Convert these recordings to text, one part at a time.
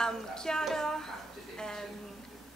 I'm Chiara and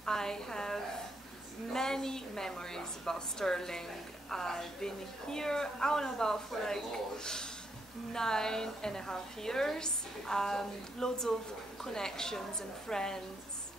I have many memories about Stirling. I've been here out and about for like nine and a half years. Um, loads of connections and friends.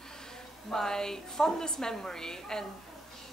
My fondest memory and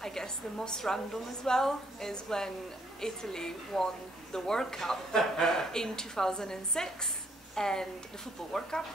I guess the most random as well is when Italy won the World Cup in 2006 and the Football World Cup.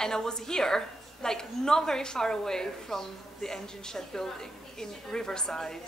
And I was here like not very far away from the engine shed building in Riverside.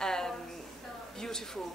Um, beautiful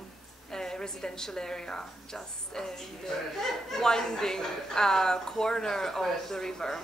uh, residential area just in the winding uh, corner of the river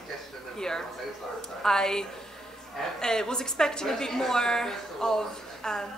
here. I uh, was expecting a bit more of um,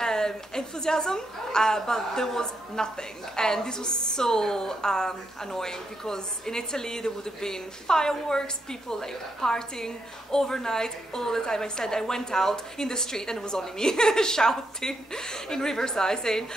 um, enthusiasm, uh, but there was nothing. And this was so um, annoying because in Italy there would have been fireworks, people like partying overnight all the time. I said I went out in the street and it was only me shouting in Riverside saying,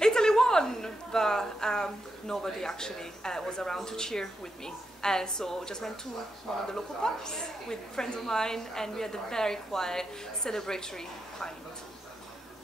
Italy won! But um, nobody actually uh, was around to cheer with me. And so just went to one of the local pubs with friends of mine and we had a very quiet celebratory pint.